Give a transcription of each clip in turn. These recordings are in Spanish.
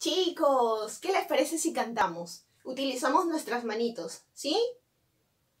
Chicos, ¿qué les parece si cantamos? Utilizamos nuestras manitos, ¿sí?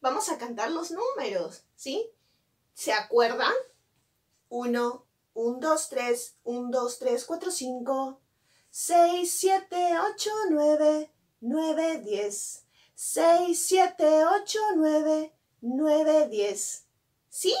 Vamos a cantar los números, ¿sí? ¿Se acuerdan? 1, 1, 2, 3, 1, 2, 3, 4, 5, 6, 7, 8, 9, 9, 10. 6, 7, 8, 9, 9, 10. ¿Sí?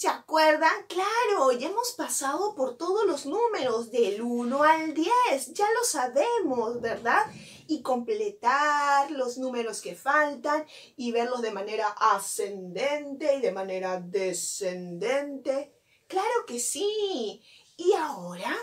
¿Se acuerdan? Claro, ya hemos pasado por todos los números del 1 al 10, ya lo sabemos, ¿verdad? Y completar los números que faltan y verlos de manera ascendente y de manera descendente. Claro que sí. Y ahora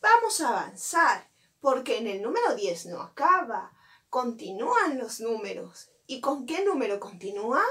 vamos a avanzar, porque en el número 10 no acaba, continúan los números. ¿Y con qué número continúa?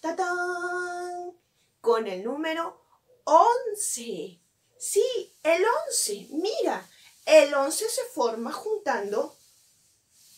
¡Tatán! Con el número 11. Sí, el 11. Mira, el 11 se forma juntando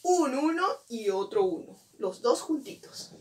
un 1 y otro 1. Los dos juntitos.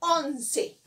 11.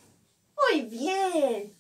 Muy bien.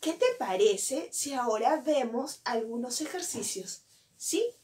¿Qué te parece si ahora vemos algunos ejercicios? ¿Sí?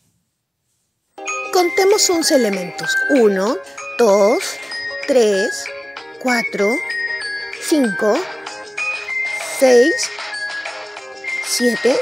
Contemos 11 elementos. 1, 2, 3, 4, 5, 6, 7,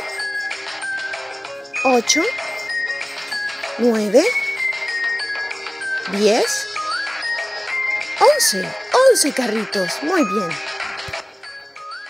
8, 9, 10, 11. 11 carritos. Muy bien.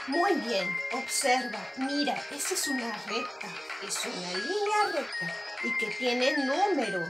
Muy bien. Observa. Mira, esa es una recta. Es una línea recta y que tiene números.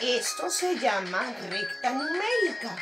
Esto se llama recta numérica.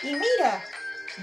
Y mira,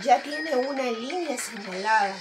ya tiene una línea señalada.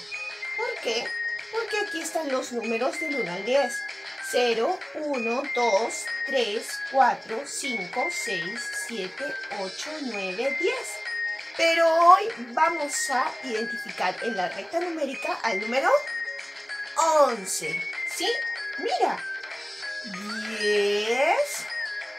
¿Por qué? Porque aquí están los números del 1 al 10. 0, 1, 2, 3, 4, 5, 6, 7, 8, 9, 10. Pero hoy vamos a identificar en la recta numérica al número 11. ¿Sí? Mira. 10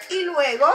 y luego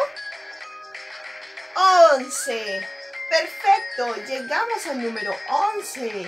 11. Perfecto, llegamos al número 11.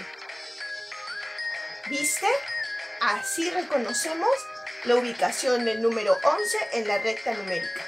¿Viste? Así reconocemos la ubicación del número 11 en la recta numérica.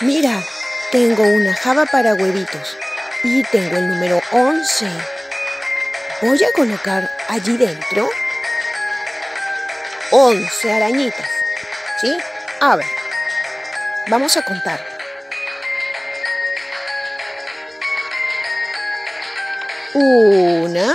Mira, tengo una java para huevitos y tengo el número 11. Voy a colocar allí dentro 11 arañitas. ¿Sí? A ver, vamos a contar. Una.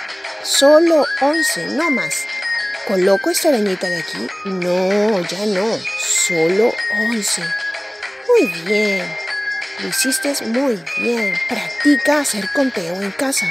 Solo 11, no más. ¿Coloco esta arañita de aquí? No, ya no. Solo 11. Muy bien. Lo hiciste muy bien. Practica hacer conteo en casa.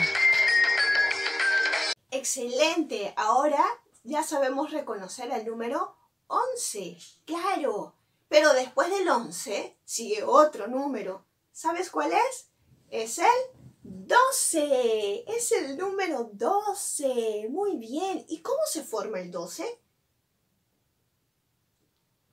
Excelente. Ahora ya sabemos reconocer el número 11. Claro. Pero después del 11 sigue otro número. ¿Sabes cuál es? Es el 12. Es el número 12. Muy bien. ¿Y cómo se forma el 12?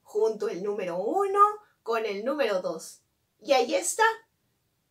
Junto el número 1 con el número 2. Y ahí está.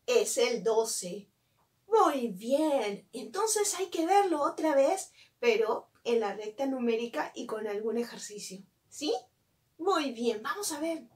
Es el 12. Muy bien. Entonces hay que verlo otra vez, pero en la recta numérica y con algún ejercicio. ¿Sí? Muy bien. Vamos a ver.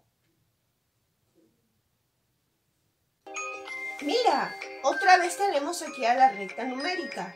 Mira, otra vez tenemos aquí a la recta numérica.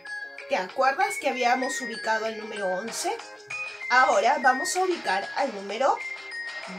¿Te acuerdas que habíamos ubicado el número 11? Ahora vamos a ubicar al número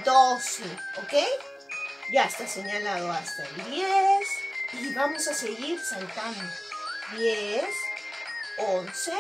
12, ¿ok? Ya está señalado hasta el 10 y vamos a seguir saltando. 10, 11,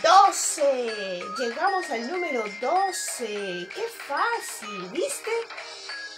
12. Llegamos al número 12. ¡Qué fácil! ¿Viste?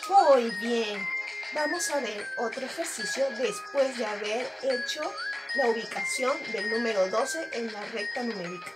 Muy bien. Vamos a ver otro ejercicio después de haber hecho la ubicación del número 12 en la recta numérica.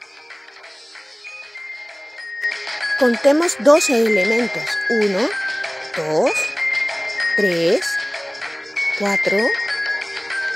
contemos 12 elementos. 1, 2, 3, 4,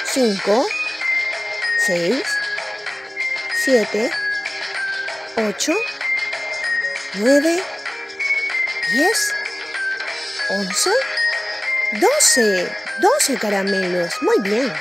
5, 6, 7, 8, 9, 10, 11, 12. 12 caramelos. Muy bien.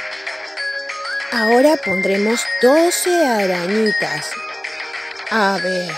Ahora pondremos 12 arañitas. A ver.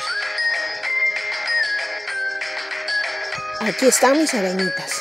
Aquí están mis arañitas.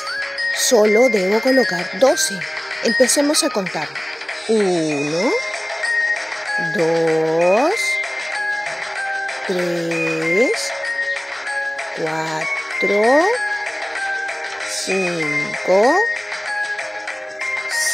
Solo debo colocar 12. Empecemos a contar. 1, 2, 3, 4, 5,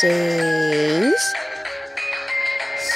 6,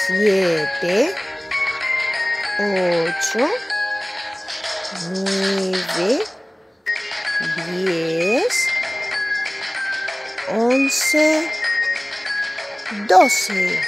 7, 8, 9, 10, 11, 12.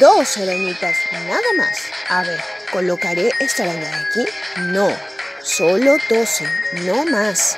12 arañitas, nada más. A ver, ¿colocaré esta araña aquí? No, solo 12, no más.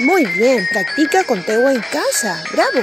Muy bien, practica con Teo en casa. ¡Bravo!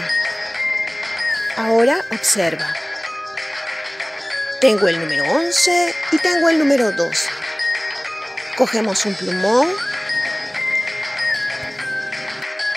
Ahora observa. Tengo el número 11 y tengo el número 12. Cogemos un plumón.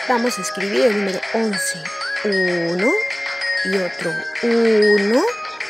Vamos a escribir el número 11. 1 y otro 1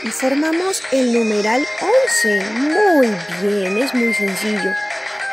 y formamos el numeral 11. Muy bien, es muy sencillo.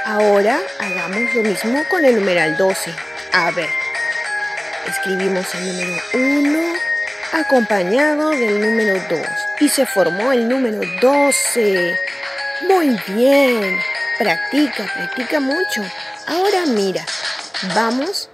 Ahora hagamos lo mismo con el numeral 12. A ver, escribimos el número 1 acompañado del número 2 y se formó el número 12. Muy bien, practica, practica mucho. Ahora mira, vamos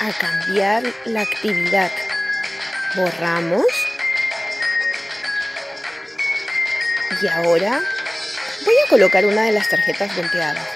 a cambiar la actividad. Borramos. Y ahora voy a colocar una de las tarjetas volteadas.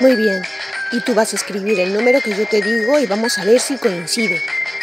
Muy bien, y tú vas a escribir el número que yo te digo y vamos a ver si coincide.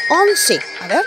11, a ver.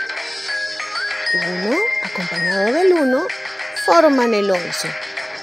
1 acompañado del 1 forman el 11.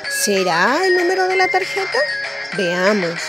¿Será el número de la tarjeta? Veamos.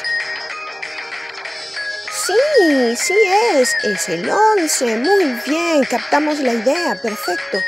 Sí, sí es, es el 11. Muy bien, captamos la idea, perfecto.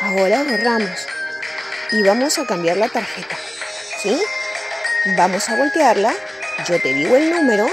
Ahora borramos y vamos a cambiar la tarjeta. ¿Sí? Vamos a voltearla, yo te digo el número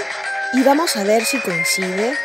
y vamos a ver si coincide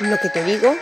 lo que te digo,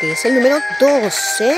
que es el número 12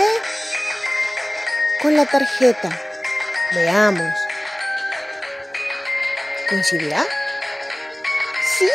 con la tarjeta. Veamos. ¿Coincidirá? Sí,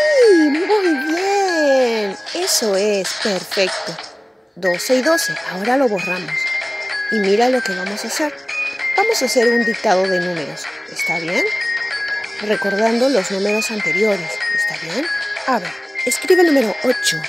muy bien. Eso es, perfecto. 12 y 12. Ahora lo borramos. Y mira lo que vamos a hacer. Vamos a hacer un dictado de números. ¿Está bien? Recordando los números anteriores. ¿Está bien? A ver, escribe el número 8.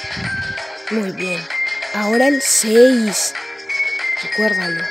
Muy bien. Ahora el 6. Recuérdalo.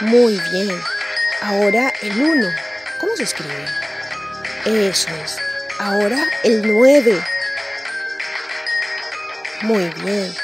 Muy bien. Ahora el 1. ¿Cómo se escribe? Eso es. Ahora el 9. Muy bien.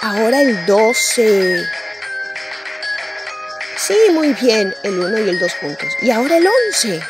Ahora el 12. Sí, muy bien. El 1 y el 2 juntos. Y ahora el 11.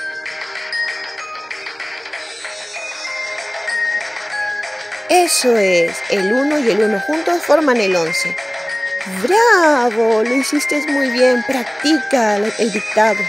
Eso es. El 1 y el 1 juntos forman el 11. ¡Bravo! Lo hiciste muy bien. Practica el dictado.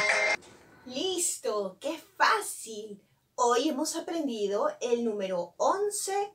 ¡Listo! ¡Qué fácil! Hoy hemos aprendido el número 11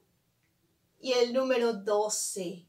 y el número 12.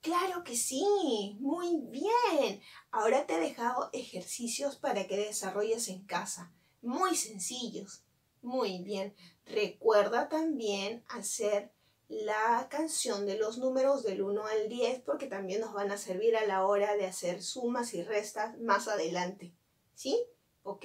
Claro que sí, muy bien. Ahora te he dejado ejercicios para que desarrolles en casa. Muy sencillos. Muy bien. Recuerda también hacer la canción de los números del 1 al 10 porque también nos van a servir a la hora de hacer sumas y restas más adelante. ¿Sí? Ok.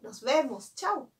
Nos vemos. Chao.